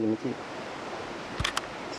ที่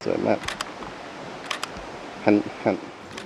สวยมากหันหัน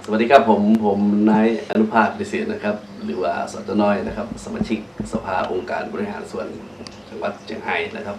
สวัสดีครับผมผมนายอนุภาคดิเศษนะครับ หรือว่าสตน้อยนะครับ สมาชิกสภาองค์การบริหารส่วนจังหวัดเชียงรายนะครับ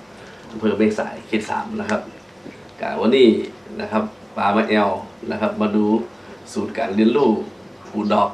อำเภอเมฆสายเขตสามนะครับกะวันนี้นะครับปามาแอลนะครับ มาดูสูตรการเรียนรู้ปูดอก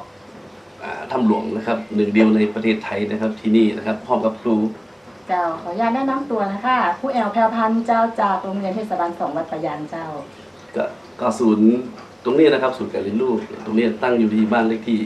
ถ้ำหลวงนะครับหนึ่งเดียวในประเทศไทยนะครับที่นี่นะครับพร้อมกับครู เจ้าขออนุญาตแนะนำตัวนะคะผู้แอลแพรวพันธ์เจ้าจากโรงเรียนเทศบาลสองวัดประยางเจ้า ก็ก็ศูนย์ตรงนี้นะครับศูนย์การเรียนรู้ตรงนี้ตั้งอยู่ที่บ้านเลขที่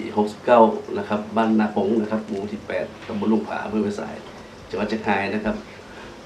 69 นะครับ บ้านนาปงนะครับหมู่ที่ 8ตำบลลุงผาอำเภอเวสายจังหวัดเชียงรายนะครับ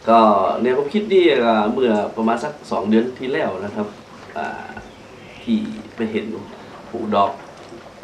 ก็แนวความคิดนี่ก็เมื่อประมาณสัก 2 เดือนที่แล้วนะครับอ่าที่ไปเห็นปูดอก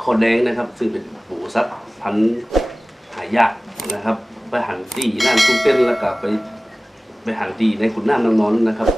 คอแดงนะครับ ซึ่งเป็นปูสัตว์พันธุ์หายาก นะครับ ไปหันตีน้ำกุ้งเต้นแล้วก็ไปไปหันตีในขุนน้ำนางนอนนะครับ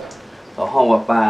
ต่อห้องว่าปลา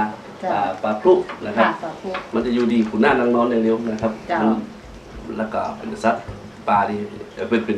ปลาปลาพลุนะครับ ค่ะสาธุ มันจะอยู่ดีขุนหน้านางนอนเร็วๆนะครับจ้ะ มันแล้วก็เป็นสัตว์ปลาที่เอ่อเป็นเป็น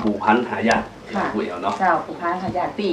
ผูพันธุ์หายากค่ะผูเอวเนาะเจ้าผู้พานขยะตี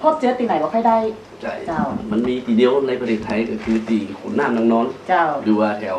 พบเจอตีไหนว่าค่อยได้ ใช่เจ้า มันมีตีเดียวในประเทศไทยก็คือตีขุนหน้านางนอน เจ้า หรือว่าแถว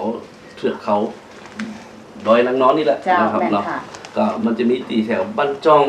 เทือกเขาดอยนางนอนนี่แหละเจ้านะครับแม่นเนาะค่ะ ก็มันจะมีตีแถวบ้านจ้อง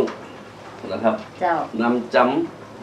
นะครับเจ้านำจ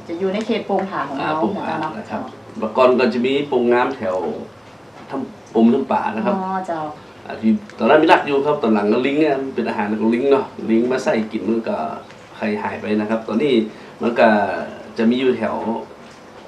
จะอยู่ในเขตโปงผาของำอาเราปุ่งเหมือนอากันเนาะนะครับเจ้าเมื่อก่อนก็จะมีปงงามแถวทำปมทั้งป่านะครับอ๋อเจ้าอ่าที่ตอนนั้นมีรักอยู่ครับตอนหลังก็ลิงเนี่ยมันเป็นอาหารของลิงเนาะลิงมาใส่กินมันก็ใครหายไปนะครับ ตอนนี้มันก็จะมีอยู่แถว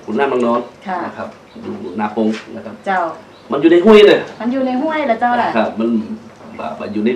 ขุนน้ำบางนอนค่ะ นะครับอยู่นาปงนะครับ เจ้า มันอยู่ในห้วยเลยมันอยู่ในห้วยแล้วเจ้าแหละ ครับมันแบบว่าอยู่ใน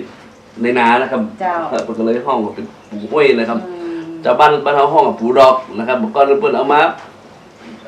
ในนานะครับเจ้าครับมันก็เลยห้องว่าเป็นปูห้วยนะครับ อืมเจ้าบ้านบ้านเขาห้องกับปูดอกนะครับเมื่อก่อนเพิ่นเอามา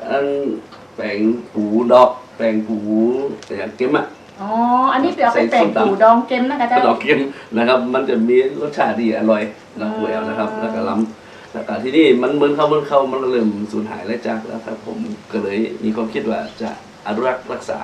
อันแปลงปูดอก แปลงปูแต่อย่างเก็มอะอ๋อ อันนี้เดี๋ยวไปแต่งใส่ส้มตำ ปูดองเกมนะคะกเจ้าระดอกเค็มนะครับ มันจะมีรสชาติดีอร่อยนะอืมหวยนะครับ แล้วก็ล้ำแล้วก็ที่นี่มันเหมือนเขาเหมือนเขามันเริ่มสูญหายและจากแล้วครับ ผมก็เลยมีความคิดว่าจะอนุรักษ์รักษา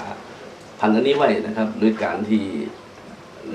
พันธุ์อันนี้ไว้นะครับโดยการที่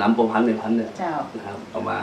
นำปพันธุ์ในพันธุ์เนี่ยเจ้า นะครับเอามา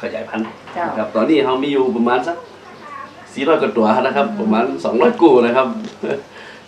ขยายพันธุ์เจ้านนะครับตอนนี้เขามีอยู่ประมาณสัก400กว่าตัวนะครับ ประมาณ200กูนะครับ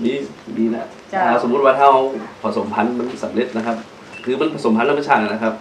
มีมีนะจ้ะถ้าสมมุติว่าถ้าเราผสมพันธุ์มันสำเร็จนะครับ คือมันผสมพันธุ์ธรรมชาตินะครับ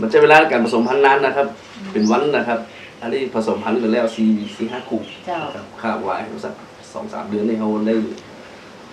มันใช้เวลาในการผสมพันธุ์นานนะครับ เป็นวันนะครับ อันนี้ผสมพันธุ์กันแล้วสี่สี่ห้าคู่เจ้า นะครับคาดไว้สักสองสามเดือนนี่เขาได้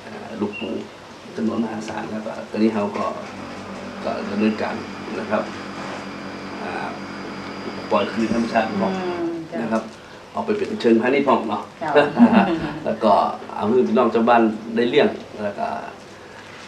เอ่อลูกปูจำนวนมหาศาลแล้วก็ตอนนี้เขาก็ ก็ดำเนินการนะครับอ่าปล่อยคืนธรรมชาติอืของมเจ้านะครับ เอาไปเป็นเชิงพาณิชย์พร้อมเนาะเจ้าแล้วก็เอาให้พี่น้องเจ้าบ้านได้เลี้ยงแล้วก็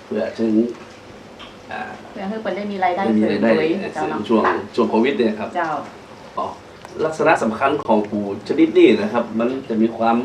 เพื่อถึงอ่าเพื่อให้เปิดได้มีรายได้ได้มีเสริมรายได้ด้วยเสเจ้าริมเนาะช่วงช่วงโควิดเนี่ยครับเจ้าอ๋อลักษณะสำคัญของปูชนิดนี้นะครับ มันจะมีความ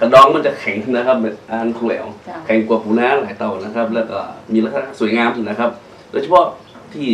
กระดองมันจะแข็งนะครับแบบอ่านแขววจ้ะแข็งกว่าปูนาหลายเต่านะครับ แล้วก็มีลักษณะสวยงามนะครับ โดยเฉพาะที่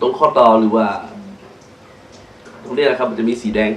ตรงข้อต่อหรือว่า ตรงนี้นะครับ มันจะมีสีแดง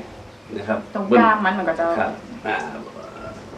นะครับตรงกล้ามมันมันก็จะครับอ่า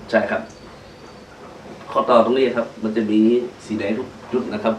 ใช่ครับ ข้อต่อตรงนี้ครับ มันจะมีสีแดงทุกจุดนะครับ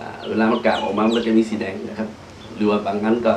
อ่าเวลามันกางออกมา มันก็จะมีสีแดงนะครับ หรือว่าบางงั้นก็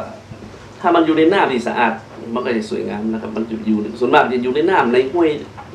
ถ้ามันอยู่ในน้ำที่สะอาด มันก็จะสวยงามนะครับ มันจะอยู่ส่วนมากจะอยู่ในน้ำในห้วย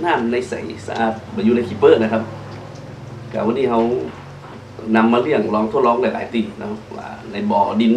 น้ำในใสสะอาดมาอยู่ในคีเปอร์นะครับแต่วันนี้เขา นำมาเลี้ยงลองทดลองหลายๆตีนะครับว่าในบ่อดิน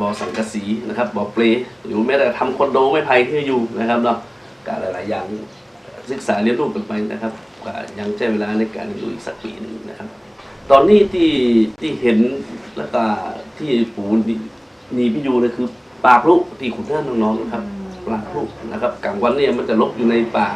บ่อสังกะสีนะครับบ่อเปลหรือแม้แต่ทำคอนโดไม้ไผ่ที่อยู่นะครับเนาะก็หลาย ๆ อย่างศึกษาเรียนรู้กันไปนะครับก็ยังใช้เวลาในการเรียนรู้อีกสักปีหนึงนะครับ ตอนนี้ที่ที่เห็นแล้วก็ที่ปูนี่มีพี่ยูเลยคือปลาพลุที่ขุนท่านน้องๆนะครับปลาพลุนะครับกลางวันเนี่ยมันจะลบอยู่ในป่า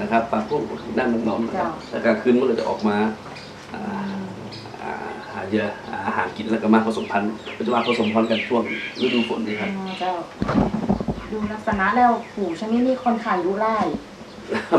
นะครับปลาพลุด้านน้องๆนะครับแต่กลางคืนมันก็จะออกมาอ่าอ่าหา เหยื่อหาอาหารกินแล้วก็มาผสมพันธุ์ก็จะมาผสมพันธุ์กันช่วงฤดูฝนนี่ครับอ๋อเจ้า ดูลักษณะแล้วปูชนิดนี้ค่อนข้างรู้ไล่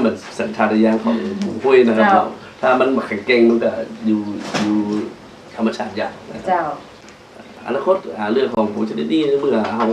มันสัญชาตญาณของปูห้วยนะครับเจ้าถ้ามันแข็งแกร่งมันก็อยู่อยู่ธรรมชาติยากนะครับเจ้าอนาคตอ่าเรื่องของปูชนิดนี้เมื่อเขา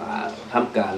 อ่าทำการ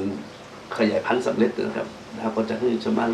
ขยายพันธุ์สำเร็จนะครับเราก็จะให้ชาวบ้าน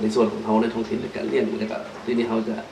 ในส่วนของเขาในท้องถิ่นในการเลี้ยงแล้วก็ที่นี่เขาจะอ่า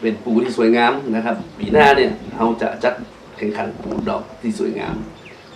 เป็นปูที่สวยงามนะครับ ปีหน้าเนี่ยเขาจะจัดแข่งขันปูดอกที่สวยงาม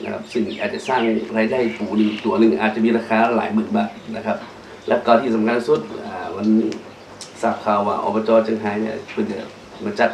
นะครับซึ่งอาจจะสร้างรายได้ปูหนึ่งตัวหนึ่งอาจจะมีราคาหลายหมื่นบาทนะครับ แล้วก็ที่สำคัญที่สุดอ่ามันทราบข่าวว่าอบจเชียงรายเนี่ยเพิ่งจะมาจัด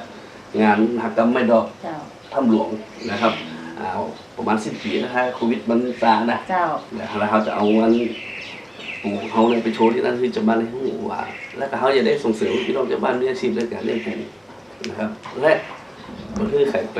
งานมหกรรมไม่ดอกเจ้าถ้ำหลวงนะครับอ่าประมาณสิบปีนะฮะโควิดมันซานะเจ้าแล้วเขาจะเอาวันปู่ ของเขาเนี่ยไปโชว์ที่นั่นที่จะบ้านให้หูว่า แล้วก็เขาจะได้ส่งเสริมพี่น้องชาวบ้านมีอาชีพในการเลี้ยงปูนะครับและก็คือใครไป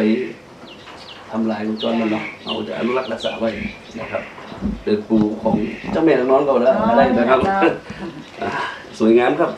ทำลายวงจรมันเนาะเราจะอนุรักษ์รักษาไว้นะครับเป็นปูของเจ้าแม่นางนอนก็แล้วอะไรนะครับอ่าสวยงามครับ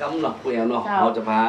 กำเนาะพวกเราเนาะเจ้าเราจะพา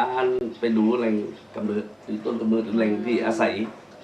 ไปดูแหล่งกำเนิดหรือต้นกำเนิดหรือแหล่งที่อาศัย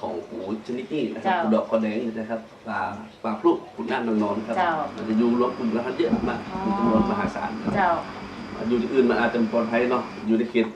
ของปูชนิดนี้นะครับเจ้าปูดอกคอแดงนะครับปลาปลาพลุขุนน้ำนางนอนครับเจ้ามันจะอยู่รวมกลุ่มกันเยอะมากอ๋อ มีจำนวนมหาศาลนะครับเจ้า อยู่ที่อื่นมันอาจจะปลอดภัยเนาะอยู่ในเขต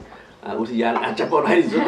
อ่าอุทยานอาจจะปลอดภัยที่สุด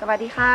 สวัสดีค่ะ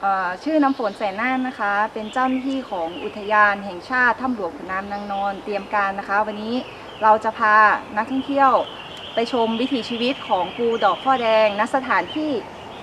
เอ่อชื่อน้ำฝนแสนน่านนะคะ เป็นเจ้าหน้าที่ของอุทยานแห่งชาติถ้ำหลวงขุนน้ำนางนอนเตรียมการนะคะ วันนี้เราจะพานักท่องเที่ยวไปชมวิถีชีวิตของปูดอกข้อแดงณสถานที่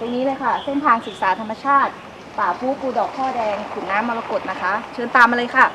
ตรงนี้เลยค่ะ เส้นทางศึกษาธรรมชาติ ป่าปูปูดอกข้อแดงขุนน้ำมรกตนะคะ เชิญตามมาเลยค่ะ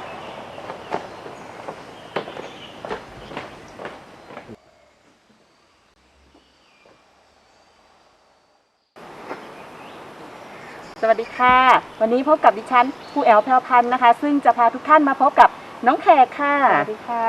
สวัสดีค่ะ วันนี้พบกับดิฉันครูแอลแพรวพันธ์นะคะ ซึ่งจะพาทุกท่านมาพบกับน้องแขกค่ะ สวัสดีค่ะ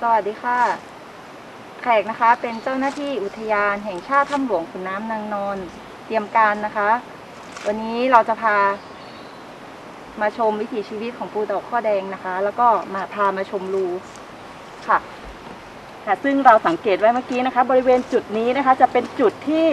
สวัสดีค่ะ แขกนะคะเป็นเจ้าหน้าที่อุทยานแห่งชาติถ้ำหลวงขุนน้ำนางนอน เตรียมการนะคะ วันนี้เราจะพา มาชมวิถีชีวิตของปูดอกข้อแดงนะคะ แล้วก็มาพามาชมรูค่ะค่ะ ซึ่งเราสังเกตไว้เมื่อกี้นะคะ บริเวณจุดนี้นะคะ จะเป็นจุดที่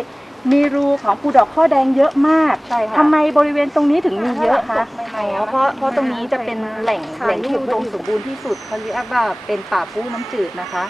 มีรูของปูดอกข้อแดงเยอะมากใช่ค่ะทำไมบริเวณตรงนี้ถึงมีเยอะคะอ๋อเพราะเพราะตรงนี้จะเป็นแหล่งแหล่งที่อุดมสมบูรณ์ที่สุดเขาเรียกว่าเป็นป่าปูน้ำจืดนะคะ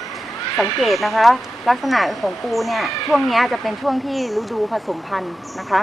สังเกตนะคะ ลักษณะของปูเนี่ยช่วงนี้จะเป็นช่วงที่ฤดูผสมพันธุ์นะคะ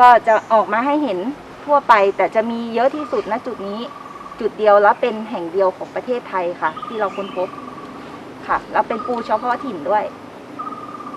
ก็จะออกมาให้เห็นทั่วไป แต่จะมีเยอะที่สุดณจุดนี้จุดเดียวแล้วเป็นแห่งเดียวของประเทศไทยค่ะ ที่เราค้นพบค่ะแล้วเป็นปูเฉพาะถิ่นด้วย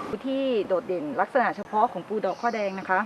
ปูที่โดดเด่นลักษณะเฉพาะของปูดอกข้อแดงนะคะ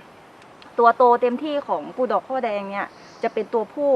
ตัวโตเต็มที่ของปูดอกข้อแดงเนี่ยจะเป็นตัวผู้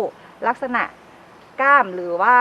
ลักษณะ กล้ามหรือว่า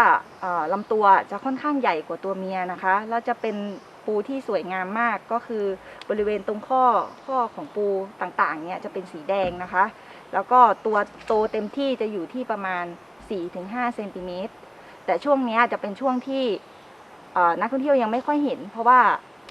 ลำตัวจะค่อนข้างใหญ่กว่าตัวเมียนะคะแล้วจะเป็นปูที่สวยงามมากก็คือบริเวณตรงข้อข้อของปูต่างๆเนี่ยจะเป็นสีแดงนะคะ แล้วก็ตัวโตเต็มที่จะอยู่ที่ประมาณ 4-5เซนติเมตรแต่ช่วงนี้จะเป็นช่วงที่นักท่องเที่ยวยังไม่ค่อยเห็น เพราะว่า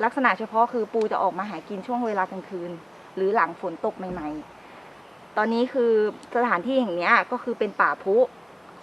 ลักษณะเฉพาะคือปูจะออกมาหากินช่วงเวลากลางคืน หรือหลังฝนตกใหม่ ๆ ตอนนี้คือสถานที่แห่งนี้ก็คือเป็นป่าพุ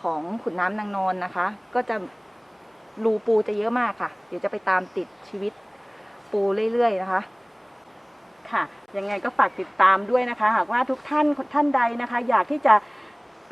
ของขุนน้ำนางนอนนะคะ ก็จะรูปูจะเยอะมากค่ะ เดี๋ยวจะไปตามติดชีวิตปูเรื่อยๆนะคะ ค่ะ ยังไงก็ฝากติดตามด้วยนะคะ หากว่าทุกท่านท่านใดนะคะ อยากที่จะ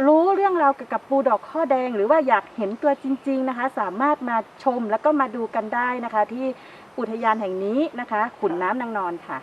รู้เรื่องราวเกี่ยวกับปูดอกข้อแดง หรือว่าอยากเห็นตัวจริง ๆนะคะ สามารถมาชมแล้วก็มาดูกันได้นะคะ ที่อุทยานแห่งนี้นะคะ ขุนน้ำนางนอนค่ะ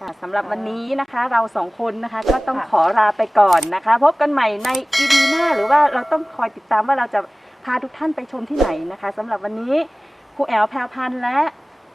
ค่ะสำหรับวันนี้นะคะเราสองคนนะคะก็ต้องค่ะขอลาไปก่อนนะคะ พบกันใหม่ในอีพีหน้าหรือว่าเราต้องคอยติดตามว่าเราจะพาทุกท่านไปชมที่ไหนนะคะสำหรับวันนี้ครูแอลแพรวพันธ์และ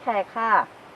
แขกค่ะ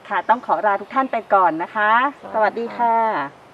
ค่ะต้องขอลาทุกท่านไปก่อนนะคะสสวัวัสสดีดีค่ะค่ะ